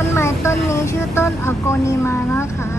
ต้นไม้ต้นนี้ชื่อต้นอโกนิมานะคะ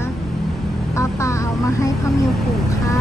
ป้าปาเอามาให้พ่อมิวปลูกค่ะ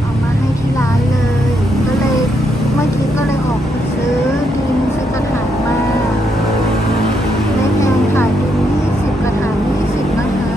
เอามาให้ที่ร้านเลย ก็เลยเมื่อกี้ก็เลยออกไปซื้อดินซื้อกระถางมาได้แพงขายดิน20กระถาง20นะคะ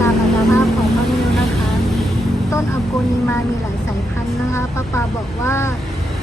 ตามอัตภาพของพ่อมิวนะคะ ต้นอโกนิมามีหลายสายพันธุ์นะคะป้าปาบอกว่า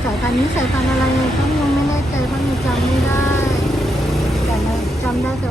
สายพันธุ์นี้สายพันธุ์อะไรพ่อมิวไม่แน่ใจพ่อมิวจำไม่ได้ แต่จำได้แต่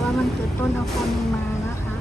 ว่ามันคือต้นอโกนิมานะคะ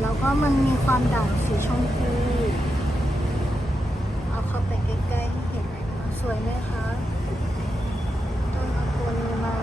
แล้วก็มันมีความด่างสีชมพู เอาเข้าไปใกล้ๆให้เห็นเลยนะคะสวยไหมคะ ต้นอโกนิมา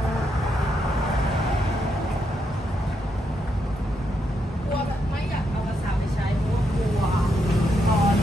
กลัวแบบไม่อยากเอาภาษาไปใช้เพราะว่ากลัวตอน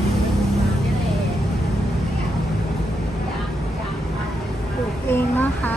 มาเนี่ยแหละอยากอยากไปปลูกเองนะคะ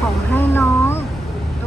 ขอให้น้องตั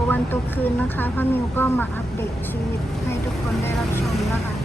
วันตัวคืนนะคะพ่อมิวก็มาอัปเดตชีวิตให้ทุกคนได้รับชมนะคะ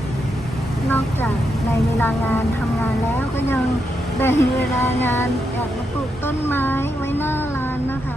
นอกจากในเวลางานทำงานแล้วก็ยังแบ่งเวลางานแอบมาปลูกต้นไม้ไว้หน้าร้านนะคะ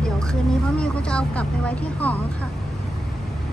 เดี๋ยวคืนนี้พ่อมิวก็จะเอากลับไปไว้ที่หอค่ะ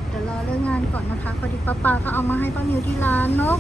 เดี๋ยวรอเรื่องงานก่อนนะคะพอดีป้าปาก็เอามาให้ป้ามิวที่ร้านเนาะ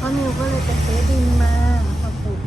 ป้ามิวก็เลยไปซื้อดินมามาปลูก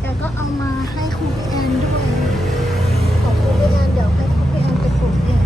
แต่ก็เอามาให้ครูพี่แอนด้วย ของครูพี่แอนเดี๋ยวให้ครูพี่แอนไปปลูกเอง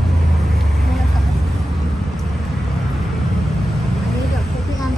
นี่นะคะอันนี้เดี๋ยวครูพี่แอน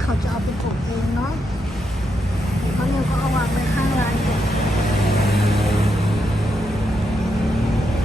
เขาะเอาเองเนาะเดี๋ยเขาเนี่ยก็เอาวางไว้ข้างร้านก่อน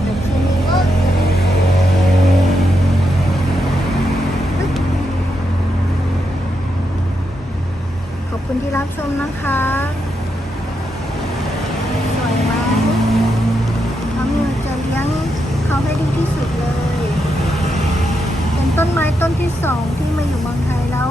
เดี๋ยวคืนนี้ก็ขอบคุณที่รับชมนะคะ สวยไหมน้องมิวจะเลี้ยงเขาให้ดีที่สุดเลย เป็นต้นไม้ต้นที่สองที่มาอยู่เมืองไทยแล้ว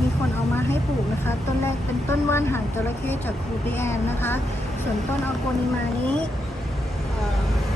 มีคนเอามา ให้ปลูกนะคะ ต้นแรกเป็นต้นว่านหางจระเข้จากครูพีแอนนะคะ ส่วนต้นอโกนิมานี้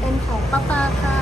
เป็นของป้าปาค่ะ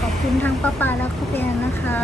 ขอบคุณทางป้าปาและครูพีแอนนะคะ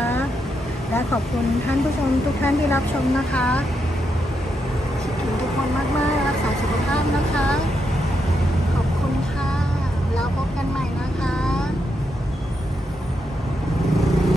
และขอบคุณท่านผู้ชมทุกท่านที่รับชมนะคะ